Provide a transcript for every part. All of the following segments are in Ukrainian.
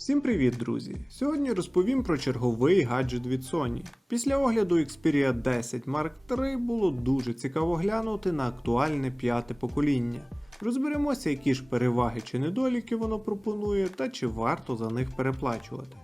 Всім привіт, друзі! Сьогодні розповім про черговий гаджет від Sony. Після огляду Xperia 10 Mark III було дуже цікаво глянути на актуальне п'яте покоління. Розберемося, які ж переваги чи недоліки воно пропонує, та чи варто за них переплачувати.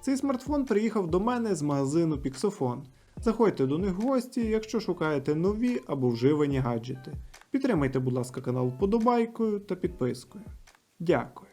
Цей смартфон приїхав до мене з магазину Pixofon. Заходьте до них в гості, якщо шукаєте нові або вживані гаджети. Підтримайте, будь ласка, канал вподобайкою та підпискою. Дякую.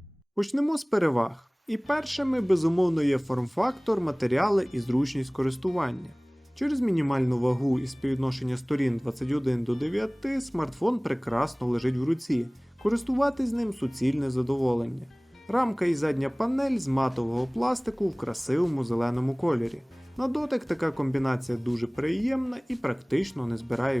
Почнемо з переваг. І першими, безумовно, є форм-фактор, матеріали і зручність користування. Через мінімальну вагу і співвідношення сторін 21 до 9 смартфон прекрасно лежить в руці, користуватись ним суцільне задоволення. Рамка і задня панель з матового пластику в красивому зеленому кольорі. На дотик така комбінація дуже приємна і практично не збирає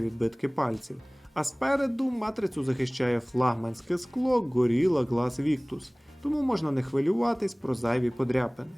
відбитки пальців. А спереду матрицю захищає флагманське скло Gorilla Glass Victus, тому можна не хвилюватись про зайві подряпини.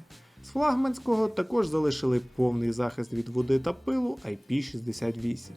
З флагманського також залишили повний захист від води та пилу IP68.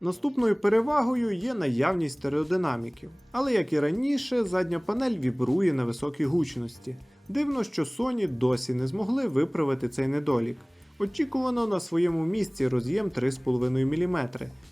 Наступною перевагою є наявність стереодинаміків, але як і раніше, задня панель вібрує на високій гучності. Дивно, що Sony досі не змогли виправити цей недолік. Очікувано на своєму місці роз'єм 3,5 мм,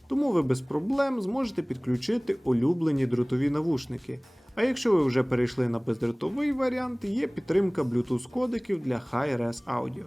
тому ви без проблем зможете підключити улюблені дротові навушники. А якщо ви вже перейшли на бездротовий варіант, є підтримка Bluetooth кодиків для Hi-Res Audio.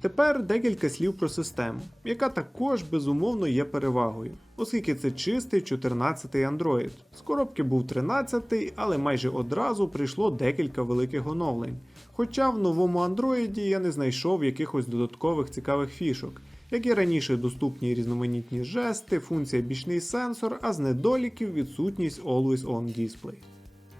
Тепер декілька слів про систему, яка також безумовно є перевагою, оскільки це чистий 14-й Android. З коробки був 13-й, але майже одразу прийшло декілька великих оновлень. Хоча в новому Android я не знайшов якихось додаткових цікавих фішок, як і раніше доступні різноманітні жести, функція бічний сенсор, а з недоліків відсутність Always On Display.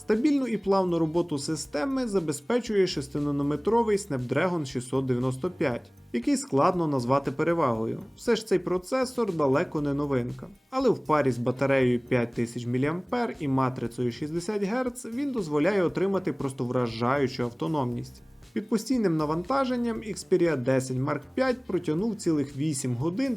Стабільну і плавну роботу системи забезпечує 6-нанометровий Snapdragon 695, який складно назвати перевагою. Все ж цей процесор далеко не новинка. Але в парі з батареєю 5000 мА і матрицею 60 Гц він дозволяє отримати просто вражаючу автономність. Під постійним навантаженням Xperia 10 Mark V протягнув цілих 8 годин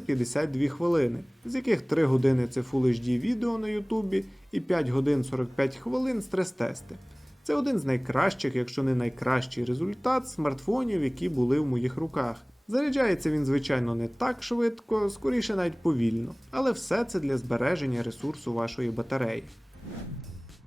52 хвилини, з яких 3 години це Full HD відео на Ютубі і 5 годин 45 хвилин стрес-тести. Це один з найкращих, якщо не найкращий результат смартфонів, які були в моїх руках. Заряджається він, звичайно, не так швидко, скоріше навіть повільно, але все це для збереження ресурсу вашої батареї.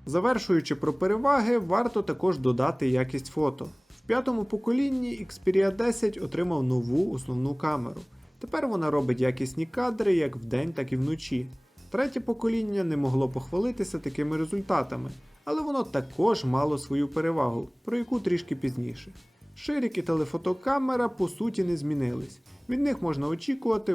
Завершуючи про переваги, варто також додати якість фото. П'ятому поколінні Xperia 10 отримав нову основну камеру. Тепер вона робить якісні кадри як вдень, так і вночі. Третє покоління не могло похвалитися такими результатами, але воно також мало свою перевагу, про яку трішки пізніше. Ширік і телефотокамера по суті не змінились. Від них можна очікувати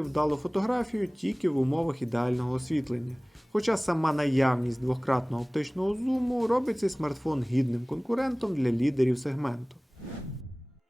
вдалу фотографію тільки в умовах ідеального освітлення. Хоча сама наявність двократного оптичного зуму робить цей смартфон гідним конкурентом для лідерів сегменту.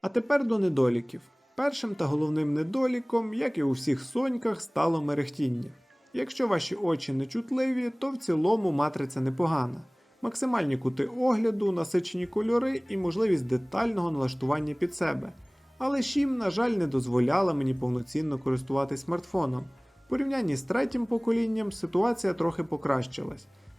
А тепер до недоліків. Першим та головним недоліком, як і у всіх соньках, стало мерехтіння. Якщо ваші очі не чутливі, то в цілому матриця непогана. Максимальні кути огляду, насичені кольори і можливість детального налаштування під себе. Але Шім, на жаль, не дозволяла мені повноцінно користуватись смартфоном. В порівнянні з третім поколінням ситуація трохи покращилась.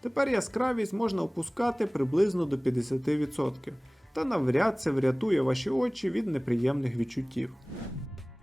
Тепер яскравість можна опускати приблизно до 50%, та навряд це врятує ваші очі від неприємних відчуттів.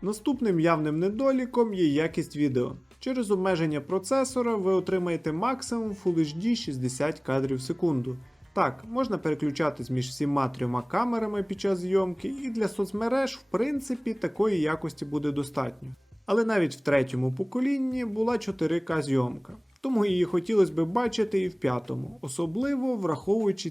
Наступним явним недоліком є якість відео. Через обмеження процесора ви отримаєте максимум Full HD 60 кадрів в секунду. Так, можна переключатись між всіма трьома камерами під час зйомки, і для соцмереж, в принципі, такої якості буде достатньо. Але навіть в третьому поколінні була 4К зйомка, тому її хотілося б бачити і в п'ятому, особливо враховуючи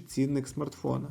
цінник смартфона.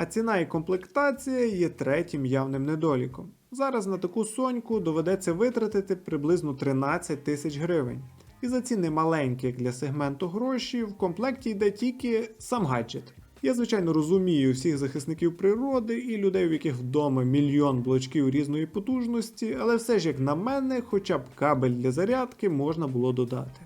А ціна і комплектація є третім явним недоліком. Зараз на таку соньку доведеться витратити приблизно 13 тисяч гривень. І за ціни маленькі, як для сегменту гроші, в комплекті йде тільки сам гаджет. Я, звичайно, розумію всіх захисників природи і людей, в яких вдома мільйон блочків різної потужності, але все ж, як на мене, хоча б кабель для зарядки можна було додати.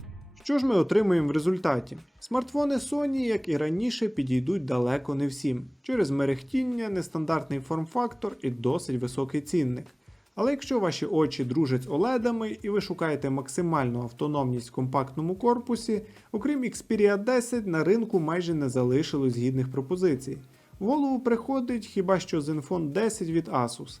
Що ж ми отримуємо в результаті? Смартфони Sony, як і раніше, підійдуть далеко не всім, через мерехтіння, нестандартний форм-фактор і досить високий цінник. Але якщо ваші очі дружать з OLED і ви шукаєте максимальну автономність в компактному корпусі, окрім Xperia 10 на ринку майже не залишилось гідних пропозицій. В голову приходить хіба що Zenfone 10 від Asus,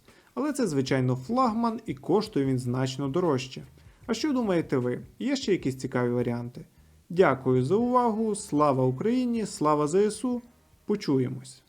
але це звичайно флагман і коштує він значно дорожче. А що думаєте ви? Є ще якісь цікаві варіанти? Дякую за увагу. Слава Україні! Слава ЗСУ! Почуємось!